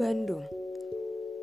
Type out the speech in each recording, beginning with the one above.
Bandung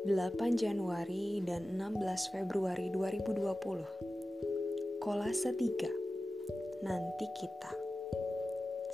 8 Januari dan 16 Februari 2020 Kolase 3 Nanti kita.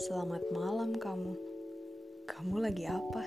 Selamat malam kamu. Kamu lagi apa?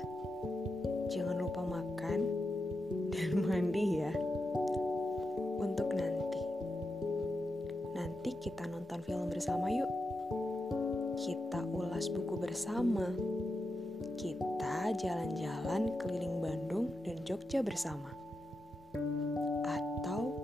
Jangan lupa makan dan mandi ya. Untuk nanti. Nanti kita nonton film bersama yuk. Kita ulas buku bersama kita jalan-jalan keliling Bandung dan Jogja bersama. Atau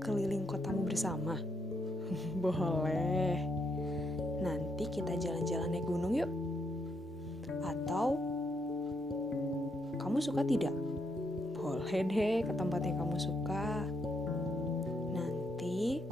keliling kotamu bersama. Boleh. Nanti kita jalan-jalan naik gunung yuk. Atau kamu suka tidak? Boleh deh ke tempat yang kamu suka. Nanti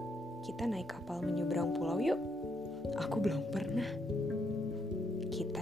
kita naik kapal menyeberang pulau yuk. Aku belum pernah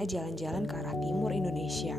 jalan-jalan ke arah timur Indonesia.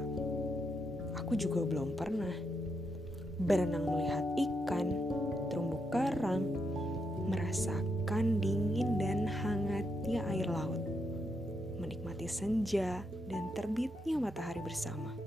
Aku juga belum pernah. Berenang melihat ikan, terumbu karang, merasakan dingin dan hangatnya air laut. Menikmati senja dan terbitnya matahari bersama.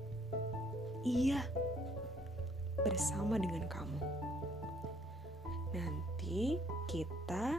Iya, bersama dengan kamu. Nanti kita